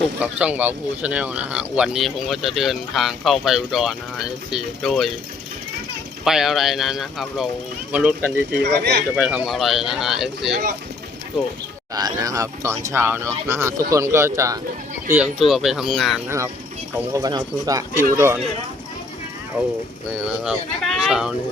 พบกับช่องเบาภูชาแนลนะฮะ วันนี้ผมก็จะเดินทางเข้าไปอุดรนะฮะสีโดยไปอะไรนั้นนะครับ เรามาลุ้นกันดีๆว่าผมจะไปทำอะไรนะฮะเอฟซีก็นะครับ ตอนเช้าเนาะนะฮะทุกคนก็จะเตรียมตัวไปทำงานนะครับ ผมก็ไปทำธุระที่อุดรโอ้นี่นะครับเช้านี้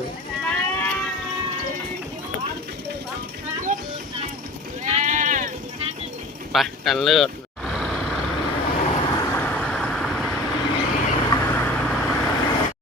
ไปกันเลิศ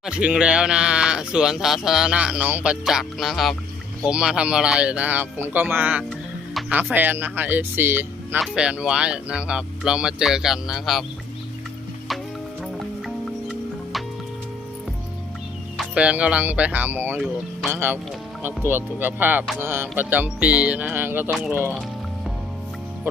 มาถึงแล้วนะสวนสาธารณะหนองประจักษ์นะครับ ผมมาทำอะไรนะครับ ผมก็มาหาแฟนนะฮะ FC นัดแฟนไว้นะครับ เรามาเจอกันนะครับ แฟนกำลังไปหาหมออยู่นะครับ มาตรวจสุขภาพนะฮะประจำปีนะฮะก็ต้องรอ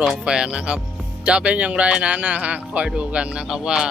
รอแฟนนะครับ จะเป็นอย่างไรนั้นนะฮะคอยดูกันนะครับว่า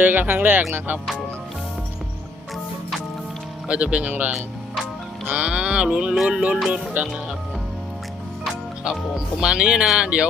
เจอกันครั้งแรกนะครับผมว่าจะเป็นอย่างไรอ่าลุ้นลุ้นลุ้นลุ้นกันนะครับ ครับผมประมาณนี้นะ เดี๋ยว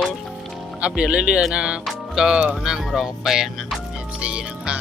อัปเดตเรื่อยๆนะ ก็นั่งรอแฟนนะครับ FC นะคะ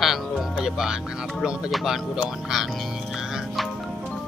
ข้างโรงพยาบาลนะครับ โรงพยาบาลอุดรธานีนะ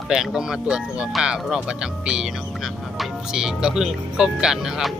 แฟนก็มาตรวจสุขภาพรอบประจำปีเนาะนะครับ FC ก็เพิ่งคบกันนะครับ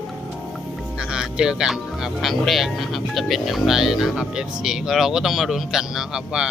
นะฮะเจอกันนะครับครั้งแรกนะครับ จะเป็นอย่างไรนะครับ FC ก็เราก็ต้องมาลุ้นกันนะครับว่า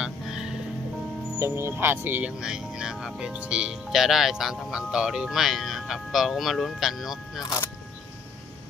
จะมีท่าทียังไงนะครับ FC จะได้สารสัมพันธ์ต่อหรือไม่นะครับ ก็ก็มาลุ้นกันเนาะนะครับ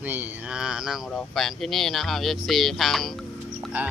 นี่นะนั่งรอแฟนที่นี่นะครับ FC ทางอ่า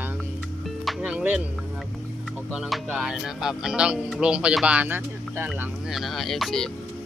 นั่งเล่นนะครับออกกำลังกายนะครับ มันต้องโรงพยาบาลนะด้านหลังเนี่ยนะฮะ FC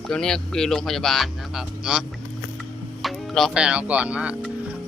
ตรงนี้คือโรงพยาบาลนะครับเนาะรอแฟนเอาก่อนมา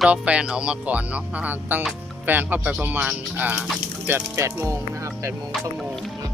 รอแฟนออกมาก่อนเนาะตั้งแฟนเข้าไปประมาณอ่าแปดแปดโมงนะครับแปดโมงชั่วโมงนะ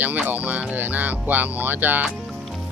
ยังไม่ออกมาเลยนะกว่าหมอจะ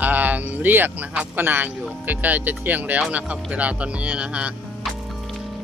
อ่าเรียกนะครับ ก็นานอยู่ใกล้ๆจะเที่ยงแล้วนะครับ เวลาตอนนี้นะฮะ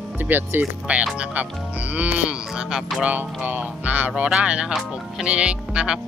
11.48นะครับ อืมนะครับรอรอนะรอได้นะครับ ผมแค่นี้เองนะครับ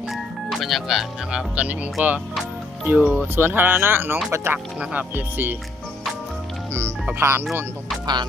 ดูบรรยากาศนะครับ ตอนนี้ผมก็อยู่สวนธารณะน้องประจักษ์นะครับ FC อืมประพานโน่นตรงประพาน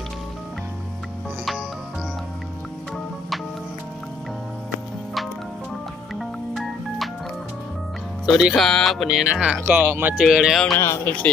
สวัสดีครับวันนี้นะฮะ ก็มาเจอแล้วนะครับ FC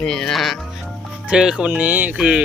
นี่นะฮะเธอคนนี้คือ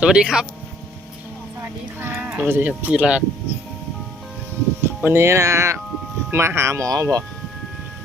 สวัสดีครับ สวัสดีค่ะสวัสดีครับพี่รักวันนี้นะมาหาหมอบอก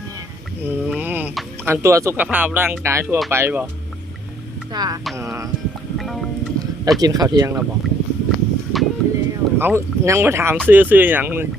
เนี่ยอืมอันตัวสุขภาพร่างกายทั่วไปบอก จ้าอ่าแล้วกินข้าวเที่ยงแล้วบอกเร็วเอายังมาถามซื้อซื้ออย่างเลย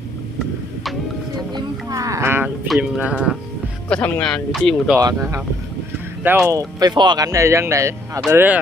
ชื่อพิมพ์ค่ะอ่าพิมพ์นะฮะก็ทำงานอยู่ที่อุดรนะครับ แล้วไปพ่อกันได้ยังไงอาจจะเด้อ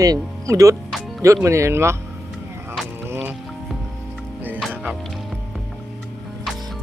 นี่ยุดยุดมือนี่เห็นปะอ๋อนี่นะครับ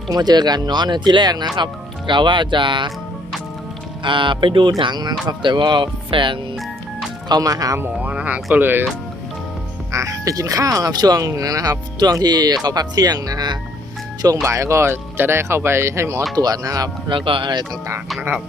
ก็มาเจอกันเนาะในที่แรกนะครับกะว่าจะอ่า ไปดูหนังนะครับ แต่ว่าแฟนเขามาหาหมอนะฮะก็เลยอะไปกินข้าวครับช่วงหนึงนะครับ ช่วงที่เขาพักเที่ยงนะฮะช่วงบ่ายก็จะได้เข้าไปให้หมอตรวจนะครับ แล้วก็อะไรต่างๆนะครับ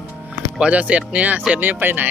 กว่าจะเสร็จเนี่ยเสร็จนี่ไปไหน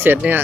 เสร็จเนี่ย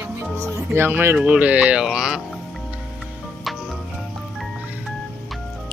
ยังไม่รู้เลยยังไม่รู้เลยเหรอ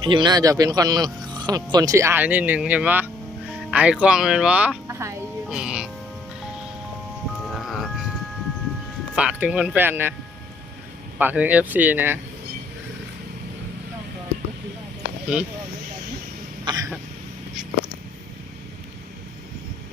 พิมน่าจะเป็นคนคนที่อายนิดนึงเห็นปะ อายกล้องเป็นปะหายอยู่อืมนะฮะฝากถึงแฟนๆนะ ฝากถึง FC นะหืมอะ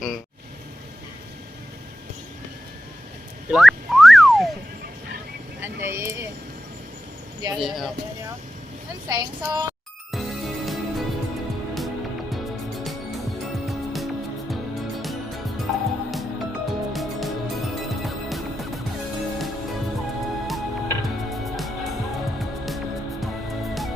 อืมพี่รักอันเดเดี๋ยวสวัสดีเดี๋ยวครับเดี๋ยวเดี๋ยวนั่นแสงซอง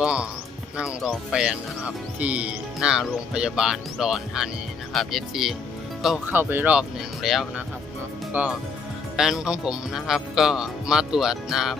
ก็นั่งรอแฟนนะครับ ที่หน้าโรงพยาบาลดอนธานีนะครับเอซีก็เข้าไปรอบหนึ่งแล้วนะครับเนาะก็แฟนของผมนะครับก็มาตรวจนะครับ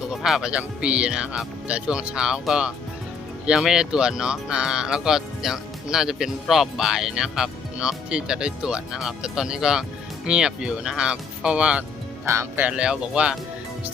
สุขภาพประจำปีนะครับ แต่ช่วงเช้าก็ยังไม่ได้ตรวจเนาะนะแล้วก็ยังน่าจะเป็นรอบบ่ายนะครับเนาะที่จะได้ตรวจนะครับ แต่ตอนนี้ก็เงียบอยู่นะครับ เพราะว่าถามแฟนแล้วบอกว่า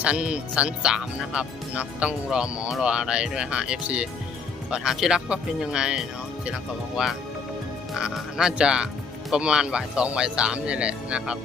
ชั้นชั้นสามนะครับเนาะต้องรอหมอรออะไรด้วยฮะ FC ขอถามที่รักว่าเป็นยังไงเนาะที่รักก็บอกว่าอ่าน่าจะประมาณบ่ายสองบ่ายสามนี่แหละนะครับ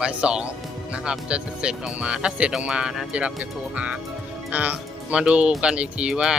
บ่ายสองนะครับจะเสร็จออกมาถ้าเสร็จออกมานะที่รักจะโทรหาอ่ามาดูกันอีกทีว่า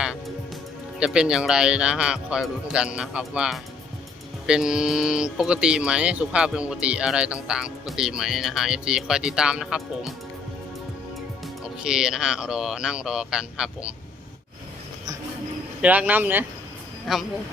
จะเป็นอย่างไรนะฮะคอยรุ้กันนะครับว่าเป็นปกติไหมสุขภาพเป็นปกติอะไรต่างๆ ปกติไหมนะฮะ FC คอยติดตามนะครับผม เคนะฮะรอนั่งรอกันครับผมที่รักน้ำนะน้ำเลย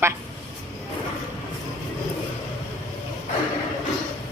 ไป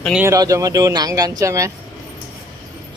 อันนี้เราจะมาดูหนังกันใช่ไหม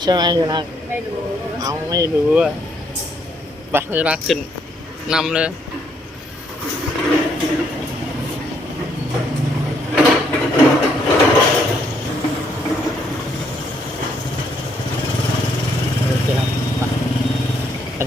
ใช่ไหมที่รักไม่รู้เอาไม่รู้อะไปที่รักขึ้นนำเลย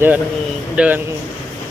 เดินเดิน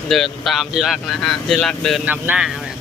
เดินตามที่รักนะฮะ ที่รักเดินนำหน้าเนี่ย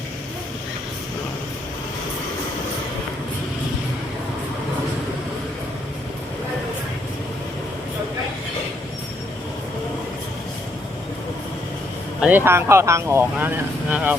อันนี้ทางเข้าทางออกนะเนี่ยนะครับ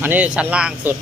อันนี้ชั้นล่างสุด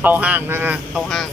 เข้าห้างนะฮะ เข้าห้าง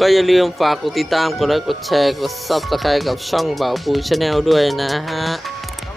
ก็อย่าลืมฝากกดติดตาม กดไลค์ กดแชร์ กด Subscribe กับช่องบ่าวปูชาแนลด้วยนะฮะ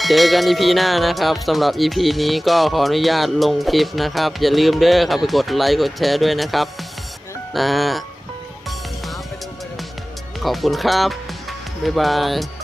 เจอกัน EP หน้านะครับสำหรับ EP นี้ก็ขออนุญาตลงคลิปนะครับ อย่าลืมเด้อครับไปกดไลค์ กดแชร์ด้วยนะครับ นะฮะ ขอบคุณครับ บ๊ายบาย